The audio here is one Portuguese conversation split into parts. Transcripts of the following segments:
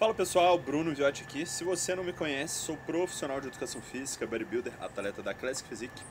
Fala pessoal, Bruno Viotti aqui. Se você não me conhece, sou profissional de educação física, bodybuilder, atleta da Classic Physique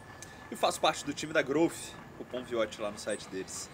e faço parte do time da Growth, cupom Viotti lá no site deles.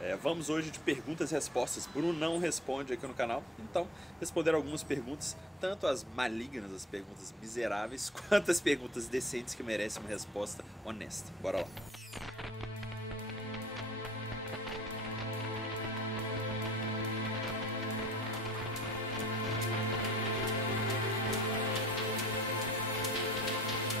É, vamos hoje de perguntas e respostas. Bruno não responde aqui no canal, então responder algumas perguntas, tanto as malignas, as perguntas miseráveis, quanto as perguntas decentes que merecem uma resposta honesta. Bora lá.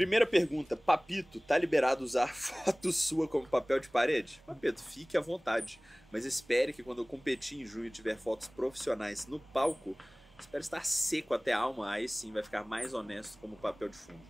Primeira pergunta, Papito, tá liberado usar foto sua como papel de parede? Papito, fique à vontade, mas espere que quando eu competir em junho tiver fotos profissionais no palco, espero estar seco até a alma, aí sim vai ficar mais honesto como papel de fundo.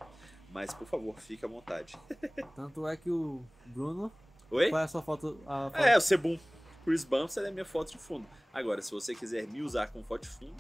Mas por favor, fique à vontade. Tanto é que o Bruno. Oi? Qual é a sua foto? A foto? É, o Sebum. Chris Bumps é minha foto de fundo. Agora, se você quiser me usar com foto de fundo,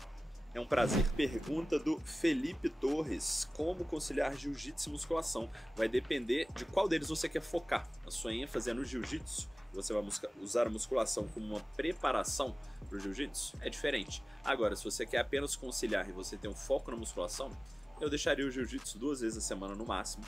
é um prazer. Pergunta do Felipe Torres: Como conciliar jiu-jitsu e musculação? Vai depender de qual deles você quer focar. A sua ênfase é no jiu-jitsu? Você vai usar a musculação como uma preparação para o jiu-jitsu? É diferente. Agora, se você quer apenas conciliar e você tem um foco na musculação, eu deixaria o jiu-jitsu duas vezes a semana no máximo,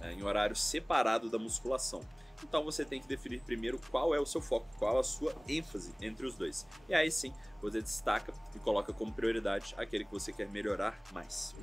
é, em horário separado da musculação. Então você tem que definir primeiro qual é o seu foco, qual a sua ênfase entre os dois. E aí sim, você destaca e coloca como prioridade aquele que você quer melhorar mais.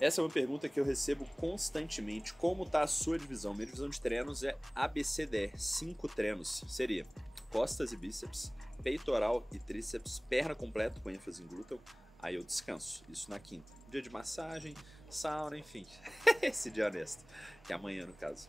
Essa é uma pergunta que eu recebo constantemente. Como está a sua divisão? Minha divisão de treinos é ABCD, cinco treinos. Seria costas e bíceps, peitoral e tríceps, perna completa com ênfase em glúteo. Aí eu descanso, isso na quinta. Dia de massagem, sauna, enfim. Esse dia honesto, que é amanhã no caso.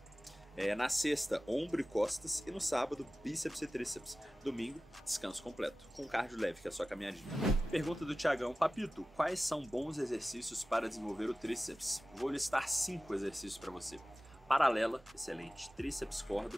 É, na sexta, ombro e costas. E no sábado, bíceps e tríceps. Domingo, descanso completo, com cardio leve, que é sua caminhadinha. Pergunta do Tiagão: Papito, quais são bons exercícios para desenvolver o tríceps? Vou listar cinco exercícios para você: paralela, excelente. Tríceps corda,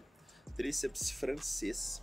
tríceps francês,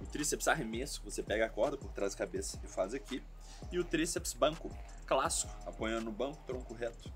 o tríceps arremesso, você pega a corda por trás da cabeça e faz aqui, e o tríceps banco, clássico, apoiando no banco, tronco reto.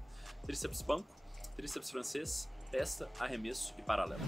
Tríceps banco, tríceps francês, testa, arremesso e paralelo.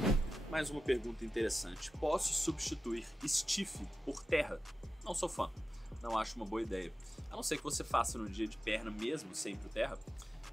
Mais uma pergunta interessante. Posso substituir stiff por terra? Não sou fã. Não acho uma boa ideia. A não ser que você faça no dia de perna mesmo, sempre terra.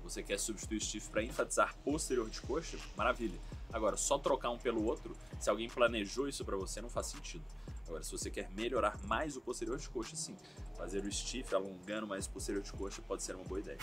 Você quer substituir stiff para enfatizar posterior de coxa? Maravilha. Agora, só trocar um pelo outro, se alguém planejou isso para você, não faz sentido. Agora, se você quer melhorar mais o posterior de coxa, sim. Fazer o stiff alongando mais o posterior de coxa pode ser uma boa ideia.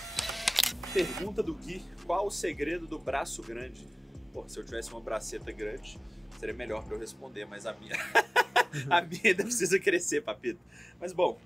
Pergunta do Gui: qual o segredo do braço grande? Pô, se eu tivesse uma braceta grande, seria melhor para eu responder, mas a minha. a minha ainda precisa crescer, papito. Mas bom,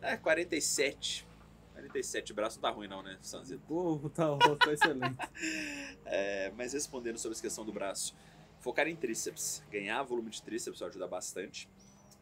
é 47. 47 braço não tá ruim, não, né, Sanzito? Pô, tá, tá excelente. é, mas respondendo sobre a questão do braço, focar em tríceps. Ganhar volume de tríceps ajuda bastante.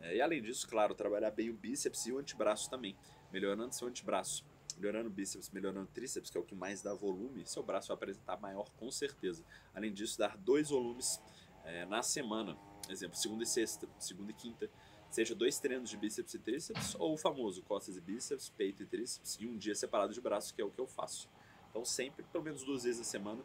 É, e além disso, claro, trabalhar bem o bíceps e o antebraço também, melhorando seu antebraço melhorando bíceps, melhorando tríceps, que é o que mais dá volume, seu braço vai apresentar maior com certeza. Além disso, dar dois volumes é, na semana, exemplo, segunda e sexta, segunda e quinta, seja dois treinos de bíceps e tríceps, ou o famoso costas e bíceps, peito e tríceps, e um dia separado de braço, que é o que eu faço. Então, sempre, pelo menos duas vezes a semana,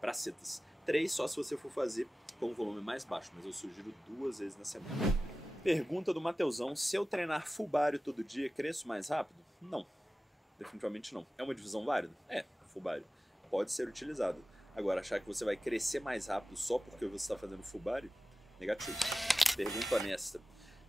bracetas. Três só se você for fazer com um volume mais baixo, mas eu sugiro duas vezes na semana. Pergunta do Mateusão: se eu treinar body todo dia, cresço mais rápido? Não Definitivamente não. É uma divisão válida? É, body. Pode ser utilizado. Agora, achar que você vai crescer mais rápido só porque você está fazendo body? Negativo. Pergunta honesta.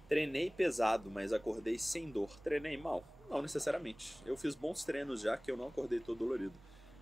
Treinei pesado, mas acordei sem dor. Treinei mal? Não necessariamente. Eu fiz bons treinos já que eu não acordei todo dolorido.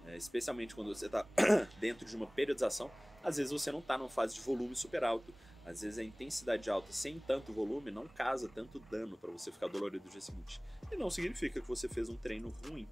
É, especialmente quando você está dentro de uma periodização, às vezes você não está numa fase de volume super alto, às vezes a intensidade alta sem tanto volume não causa tanto dano para você ficar dolorido no dia seguinte. E não significa que você fez um treino ruim.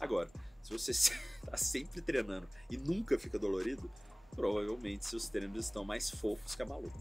Agora, se você está sempre treinando e nunca fica dolorido, provavelmente seus treinos estão mais fofos que a maluca.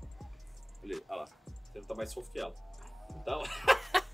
Olha lá, o treino está mais fofo que ela. Então,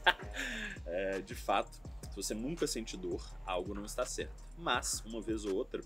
é, de fato, se você nunca sente dor, algo não está certo. Mas, uma vez ou outra,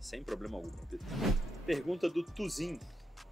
sem problema algum. Pergunta do Tuzin,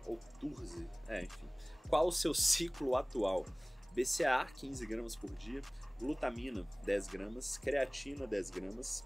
ou Turze, é, enfim. Qual o seu ciclo atual? BCA 15 gramas por dia, glutamina 10 gramas, creatina 10 gramas.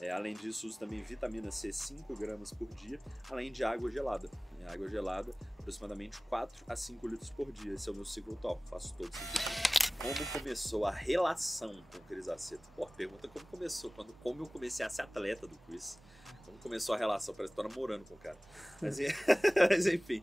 É, além disso, uso também vitamina C 5 gramas por dia, além de água gelada. É, água gelada, aproximadamente 4 a 5 litros por dia. Esse é o meu ciclo atual, faço todo sentido. Como começou a relação com o Cris Aceto? Pô, pergunta como começou, quando como eu comecei a ser atleta do Chris. Como começou a relação, parece que tô namorando com o cara. Mas, mas enfim,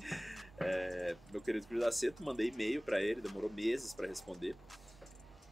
é, meu querido Cris Aceto, mandei e-mail para ele, demorou meses para responder.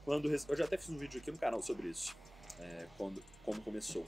Quando, eu já até fiz um vídeo aqui no canal sobre isso, é, quando, como começou.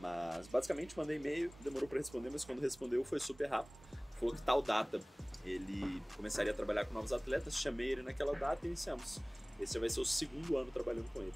Mas basicamente mandei e-mail, demorou para responder, mas quando respondeu foi super rápido. Falou que tal data ele começaria a trabalhar com novos atletas, chamei ele naquela data e iniciamos. Esse vai ser o segundo ano trabalhando com ele.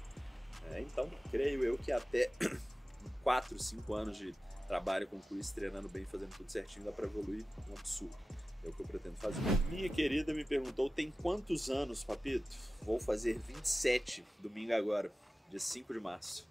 É, então, creio eu que até 4, 5 anos de trabalho com o Chris, treinando bem, fazendo tudo certinho, dá para evoluir um absurdo. É o que eu pretendo fazer. Minha querida me perguntou: tem quantos anos, Papito? Vou fazer 27 domingo agora, dia 5 de março.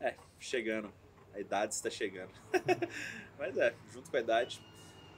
É, chegando. A idade está chegando. Mas é, junto com a idade,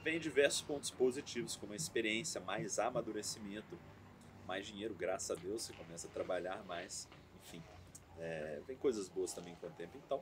vem diversos pontos positivos, como a experiência, mais amadurecimento, mais dinheiro, graças a Deus, você começa a trabalhar mais, enfim. É, vem coisas boas também com o tempo. Então,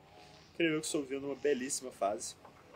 creio eu que estou vivendo uma belíssima fase.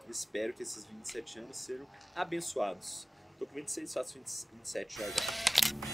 Espero que esses 27 anos sejam abençoados. Estou com 26, faço 27 já já.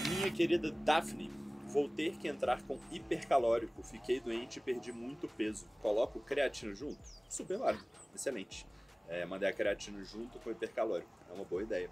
Minha querida Daphne, vou ter que entrar com hipercalórico. Fiquei doente e perdi muito peso. Coloco creatina junto? Super válido, excelente. É, mandei a creatina junto com hipercalórico. É uma boa ideia.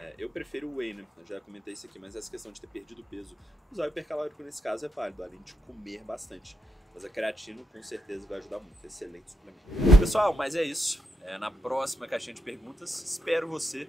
É, eu prefiro o whey, né? Eu já comentei isso aqui, mas essa questão de ter perdido peso, usar o hipercalórico nesse caso é válido, além de comer bastante. Mas a creatina com certeza vai ajudar muito. Excelente suplemento. Pessoal, mas é isso. É, na próxima caixinha de perguntas, espero você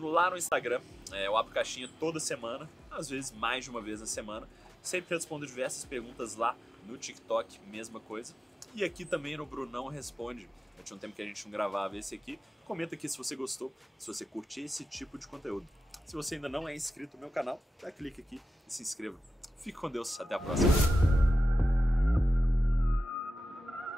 lá no Instagram. É, eu abro caixinha toda semana, às vezes mais de uma vez na semana. Sempre respondo diversas perguntas lá no TikTok, mesma coisa. E aqui também no Brunão Responde. Eu tinha um tempo que a gente não gravava esse aqui. Comenta aqui se você gostou, se você curte esse tipo de conteúdo. Se você ainda não é inscrito no meu canal, dá clique aqui e se inscreva. Fique com Deus, até a próxima.